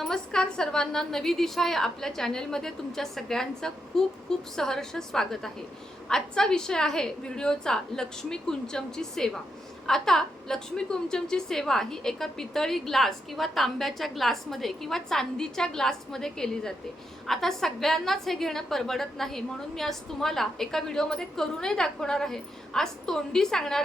नमस्कार सर्वांना. नवी दिशा या आपल्या चॅनेलमध्ये तुमच्या सगळ्यांचं खूप खूप सहर्ष स्वागत आहे. आजचा विषय आहे व्हिडिओचा लक्ष्मी कुंचमची सेवा. आता लक्ष्मी कुंचमची सेवा ही एका पितळी ग्लास किंवा तांब्याच्या ग्लासमध्ये किंवा चांदीच्या ग्लासमध्ये केली जाते. आता सगळ्यांनाच हे घेणं परवडत नाही म्हणून मी आज तुम्हाला एका व्हिडिओमध्ये करूनही दाखवणार आहे. आज तोंडी सांगणार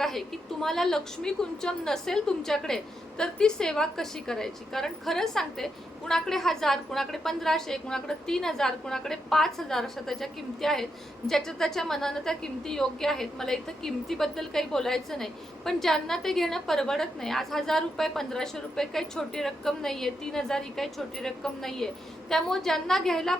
आहे की तुम्हाला लक्ष्मी कुंचम नसेल तुमच्याकडे तर ती सेवा कशी करायची? कारण खरंच सांगते कुणाकडे हजार कुणाकडे पंधराशे कुणाकडे तीन हजार कुणाकडे पाच हजार अशा त्याच्या किमती आहेत ज्याच्या त्याच्या मनानं त्या किमती योग्य आहेत. मला इथं किमतीबद्दल काही बोलायचं नाही पण ज्यांना ते घेणं परवडत नाही. आज हजार रुपये पंधराशे रुपये काही छोटी रक्कम नाही आहे तीन हजार ही काही छोटी रक्कम नाही आहे त्यामुळे ज्यांना घ्यायला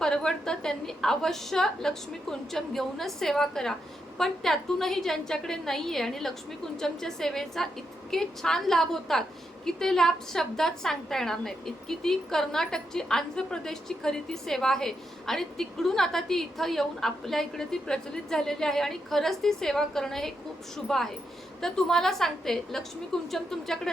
परवडतं त्यांनी अवश्य लक्ष्मी कुंचम घेऊनच सेवा करा. पण त्यातूनही ज्यांच्याकडे नाही आहे आणि लक्ष्मी कुंचमच्या सेवेचा इतके छान लाभ होतात की ते लॅब शब्दात सांगता येणार नाहीत. इतकी ती कर्नाटकची आंध्र प्रदेशची खरी ती सेवा आहे. आणि तिकडून आता ती इथं येऊन आपल्या इकडे ती प्रचलित झालेली आहे आणि खरंच ती सेवा करणं हे खूप शुभ आहे. तर तुम्हाला सांगते लक्ष्मी कुंचम तुमच्याकडे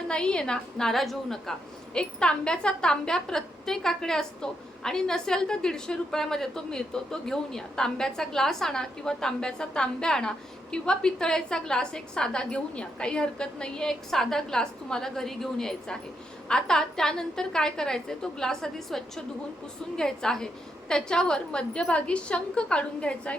नाही आहे ना? नाराज होऊ नका. एक तांब्याचा तांब्या प्रत्येकाकडे असतो आणि नसेल तर दीडशे रुपयामध्ये तो मिळतो तो घेऊन या. तांब्याचा ग्लास आणा किंवा तांब्याचा तांब्या आणा किंवा पितळेचा ग्लास एक साधा घेऊन या. काही हरकत नाही आहे एक साधा ग्लास तुम्हाला घरी घेऊन यायचा आहे. आता त्यानंतर काय करायचंय? तो ग्लास आधी स्वच्छ धुवून पुसून घ्यायचा आहे. त्याच्यावर मध्यभागी शंख काढून घ्यायचा आहे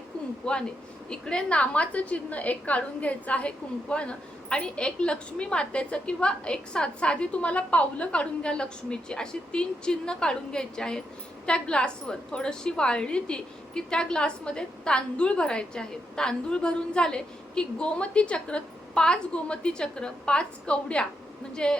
कुंकवाने. इकडे नामाचं चिन्ह एक काढून घ्यायचं आहे कुंकवानं. आणि एक लक्ष्मी मातेचं किंवा एक सा साधी तुम्हाला पावलं काढून घ्या लक्ष्मीची. अशी तीन चिन्ह काढून घ्यायची आहेत. त्या ग्लासवर थोडीशी वाळली ती की त्या ग्लासमध्ये तांदूळ भरायचे आहेत तांदूळ भरून झाले की गोमती चक्र पाच गोमती चक्र पाच कवड्या म्हणजे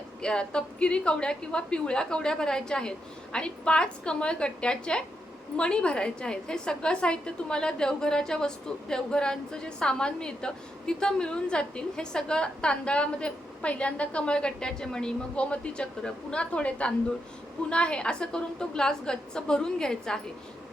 तपकिरी कवड्या किंवा पिवळ्या कवड्या भरायच्या आहेत आणि पाच कमळगट्ट्याचे मणी भरायचे आहेत. हे सगळं साहित्य तुम्हाला देवघराच्या वस्तू देवघरांचं जे सामान मिळतं तिथं मिळून जातील. हे सगळं तांदळामध्ये पहिल्यांदा कमळगट्ट्याचे मणी मग गोमती चक्र पुन्हा थोडे तांदूळ पुन्हा हे असं करून तो ग्लास गच्च भरून घ्यायचा आहे.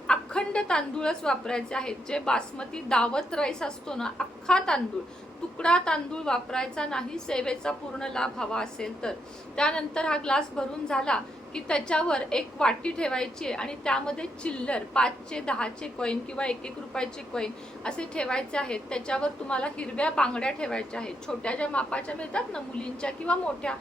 अखंड तांदूळच वापरायचे आहेत. जे बासमती दावत राईस असतो ना अख्खा तांदूळ तुकडा तांदूळ वापरायचा नाही सेवेचा पूर्ण लाभ हवा असेल तर. त्यानंतर हा ग्लास भरून झाला की त्याच्यावर एक वाटी ठेवायची आहे आणि त्यामध्ये चिल्लर पाचचे दहाचे कॉईन किंवा एक एक रुपयाचे कॉईन असे ठेवायचे आहेत. त्याच्यावर तुम्हाला हिरव्या बांगड्या ठेवायच्या आहेत. छोट्या ज्या मापाच्या मिळतात ना मुलींच्या किंवा मोठ्या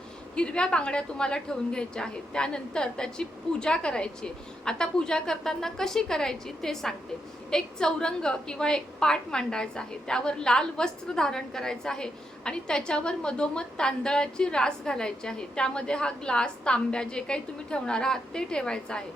हिरव्या बांगड्या तुम्हाला ठेवून घ्यायच्या आहेत. त्यानंतर त्याची पूजा करायची आहे. आता पूजा करताना कशी करायची ते सांगते. एक चौरंग किंवा एक पाट मांडायचा आहे. त्यावर लाल वस्त्र धारण करायचं आहे आणि त्याच्यावर मधोमध तांदळाची रास घालायची आहे. त्यामध्ये हा ग्लास तांब्या जे काही तुम्ही ठेवणार आहात ते ठेवायचं आहे.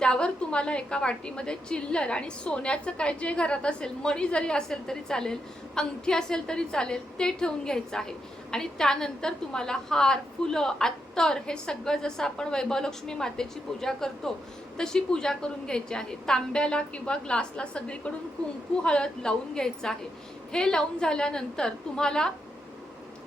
त्यावर तुम्हाला एका वाटीमध्ये चिल्लर आणि सोन्याचं काय जे घरात असेल मणी जरी असेल तरी चालेल अंगठी असेल तरी चालेल ते ठेवून घ्यायचं आहे. आणि त्यानंतर तुम्हाला हार फुलं अत्तर हे सगळं जसं आपण वैभवलक्ष्मी मातेची पूजा करतो तशी पूजा करून घ्यायची आहे. तांब्याला किंवा ग्लासला सगळीकडून कुंकू हळद लावून घ्यायचं आहे. हे लावून झाल्यानंतर तुम्हाला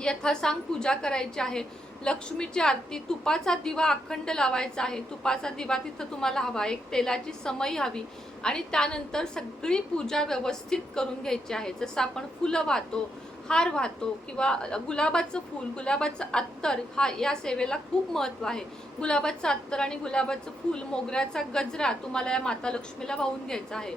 यथासांग पूजा करायची आहे. लक्ष्मीची आरती तुपाचा दिवा अखंड लावायचा आहे. तुपाचा दिवा तिथं तुम्हाला हवा एक तेलाची समई हवी. आणि त्यानंतर सगळी पूजा व्यवस्थित करून घ्यायची आहे. जसं आपण फुलं वाहतो हार वाहतो किंवा गुलाबाचं फूल गुलाबाचं अत्तर हा या सेवेला खूप महत्त्व आहे. गुलाबाचं अत्तर आणि गुलाबाचं फूल मोगऱ्याचा गजरा तुम्हाला या माता लक्ष्मीला वाहून घ्यायचा आहे.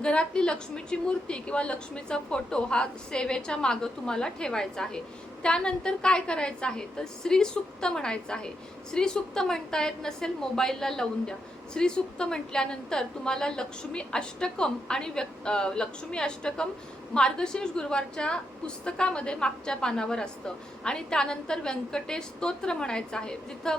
घरातली लक्ष्मीची मूर्ती किंवा लक्ष्मीचा फोटो हा सेवेच्या मागं तुम्हाला ठेवायचा आहे. त्यानंतर काय करायचं आहे? तर श्रीसुक्त म्हणायचं आहे. श्रीसुक्त म्हणता येत नसेल मोबाईलला लावून द्या. श्रीसुक्त म्हटल्यानंतर तुम्हाला लक्ष्मी अष्टकम आणि व्यक्त लक्ष्मी अष्टकम मार्गशीर्ष गुरुवारच्या पुस्तकामध्ये मागच्या पानावर असतं. आणि त्यानंतर व्यंकटेश स्तोत्र म्हणायचं आहे. तिथं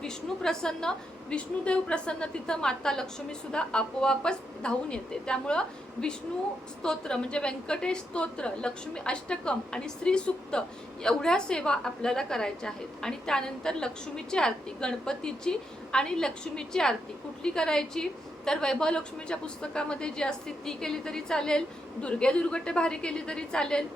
विष्णू प्रसन्न विष्णुदेव प्रसन्न तिथं माता लक्ष्मी सुद्धा आपोआपच धावून येते. त्यामुळं विष्णू स्तोत्र म्हणजे व्यंकटेश स्तोत्र लक्ष्मी अष्टकम आणि श्रीसुक्त एवढ्या सेवा आपल्याला करायच्या आहेत. आणि त्यानंतर लक्ष्मीची आरती गणपतीची आणि लक्ष्मीची आरती. कुठली करायची? तर वैभव लक्ष्मीच्या पुस्तकामध्ये जी असते ती केली तरी चालेल दुर्गे दुर्गटे भारी केली तरी चालेल.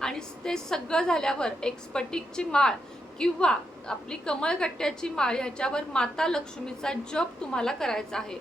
आणि ते सगळं झाल्यावर एक स्फटिकची माळ किंवा आपली कमळगट्ट्याची माळ ह्याच्यावर माता लक्ष्मीचा जप तुम्हाला करायचा आहे.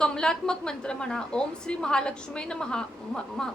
कमलात्मक मंत्र म्हणा ओम श्री महालक्ष्मी महा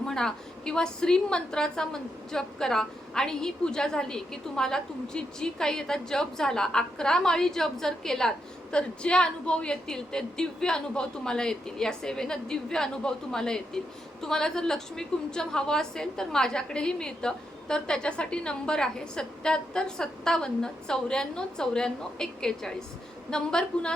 म्हणा किंवा श्रीम मंत्राचा जप करा. आणि ही पूजा झाली की तुम्हाला तुमची जी काही आता जप झाला अकरा माळी जप जर केलात तर जे अनुभव येतील ते दिव्य अनुभव तुम्हाला येतील. या सेवेनं दिव्य अनुभव तुम्हाला येतील. तुम्हाला जर लक्ष्मी कुंचम हवं असेल तर माझ्याकडेही मिळतं. तर त्याच्यासाठी नंबर आहे सत्याहत्तर सत्तावन्न चौऱ्याण्णव चौऱ्याण्णव एक्केचाळीस. नंबर पुन्हा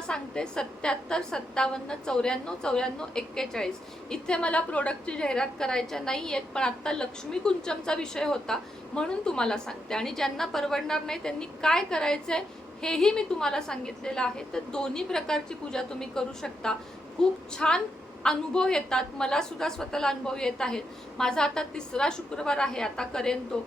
सांगते सत्याहत्तर सत्तावन्न चौऱ्याण्णव चौऱ्याण्णव एक्केचाळीस. इथे मला प्रोडक्टची जाहिरात करायच्या नाही आहेत पण आत्ता लक्ष्मी कुंचमचा विषय होता म्हणून तुम्हाला सांगते. आणि ज्यांना परवडणार नाही त्यांनी काय करायचं आहे हेही मी तुम्हाला सांगितलेलं आहे. तर दोन्ही प्रकारची पूजा तुम्ही करू शकता. खूप छान अनुभव येतात मला सुद्धा स्वतःला अनुभव येत आहेत. माझा आता तिसरा शुक्रवार आहे आता करेन तो.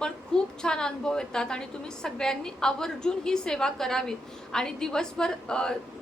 पण खूप छान अनुभव येतात आणि तुम्ही सगळ्यांनी आवर्जून ही सेवा करावी आणि दिवसभर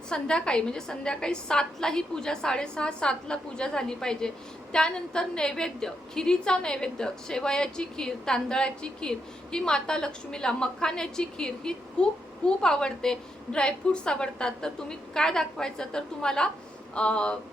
संध्याकाळी म्हणजे संध्याकाळी सातला ही पूजा साडेसहा सातला पूजा झाली पाहिजे. त्यानंतर नैवेद्य खिरीचा नैवेद्य शेवयाची खीर तांदळाची खीर ही माता लक्ष्मीला मखाण्याची खीर ही खूप खूप आवडते. ड्रायफ्रुट्स आवडतात. तर तुम्ही काय दाखवायचं? तर तुम्हाला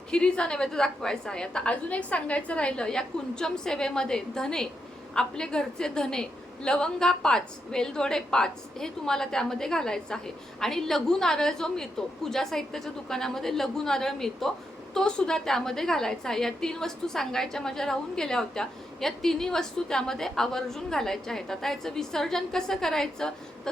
खिरीचा नैवेद्य दाखवायचा आहे. आता अजून एक सांगायचं राहिलं या कुंचम सेवेमध्ये धने आपले घरचे धने लवंगा पाच वेलदोडे पाच हे तुम्हाला त्यामध्ये घालायचं आहे. आणि लघु नारळ जो मिळतो पूजा साहित्याच्या दुकानामध्ये लघु नारळ मिळतो. तो सुद्धा त्यामध्ये घालायचा. या तीन वस्तू सांगायच्या माझ्या राहून गेल्या होत्या. या तिन्ही वस्तू त्यामध्ये आवर्जून घालायच्या आहेत. आता याचं विसर्जन कसं करायचं? तर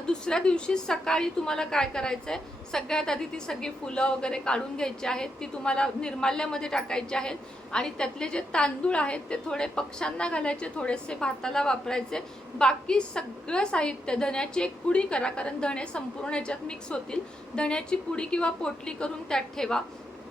दुसऱ्या दिवशी सकाळी तुम्हाला काय करायचं आहे सगळ्यात आधी ती सगळी फुलं वगैरे काढून घ्यायची आहेत. ती तुम्हाला निर्माल्यामध्ये टाकायची आहेत. आणि त्यातले जे तांदूळ आहेत ते थोडे पक्ष्यांना घालायचे थोडेसे भाताला वापरायचे. बाकी सगळं साहित्य धण्याची एक पुडी करा कारण धणे संपूर्ण याच्यात मिक्स होतील. धण्याची पुडी किंवा पोटली करून त्यात ठेवा.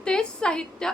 तेच साहित्य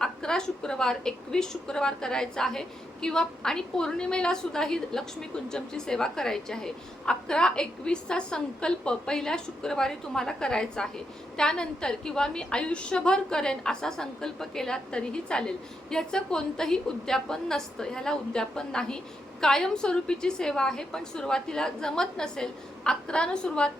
अकरा शुक्रवार एकवीस शुक्रवार करायचं आहे किंवा आणि पौर्णिमेला सुद्धा ही लक्ष्मी कुंचमची सेवा करायची आहे. अकरा एकवीसचा संकल्प पहिल्या शुक्रवारी तुम्हाला करायचा आहे. त्यानंतर किंवा मी आयुष्यभर करेन असा संकल्प केला तरीही चालेल. याचं कोणतंही उद्यापन नसतं. ह्याला उद्यापन नाही कायमस्वरूपीची सेवा आहे पण सुरुवातीला जमत नसेल अकरानं सुरुवात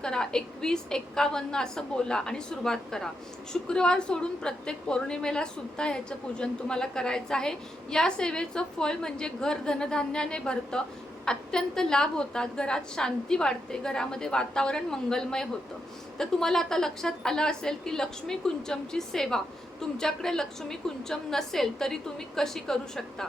करा एकवीस एक्कावन्न असं बोला आणि सुरुवात करा. शुक्रवार सोडून प्रत्येक पौर्णिमेला सुद्धा ह्याचं पूजन तुम्हाला करायचं आहे. या सेवेचं फळ म्हणजे घर धनधान्याने भरतं. अत्यंत लाभ होतात घरात शांती वाढते घरामध्ये वातावरण मंगलमय होतं. तर तुम्हाला आता लक्षात आलं असेल की लक्ष्मी कुंचमची सेवा तुमच्याकडे लक्ष्मी कुंचम नसेल तरी तुम्ही कशी करू शकता?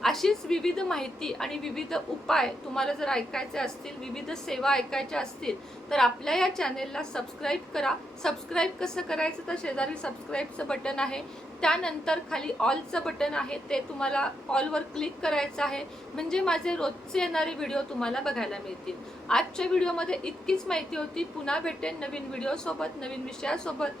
अशीच विविध माहिती आणि विविध उपाय तुम्हाला जर ऐकायचे असतील विविध सेवा ऐकायच्या असतील तर आपल्या या चॅनेलला सबस्क्राईब करा. सबस्क्राईब कसं करायचं? तर शेजारी सबस्क्राईबचं बटन आहे. त्यानंतर खाली ऑलचं बटन आहे. ते तुम्हाला ऑलवर क्लिक करायचं आहे. म्हणजे माझे रोजचे येणारे व्हिडिओ तुम्हाला बघायला मिळतील. आजच्या व्हिडिओमध्ये इतकीच माहिती होती. पुन्हा भेटेन नवीन व्हिडिओसोबत नवीन विषयासोबत.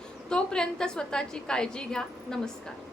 तोपर्यंत स्वतःची काळजी घ्या. नमस्कार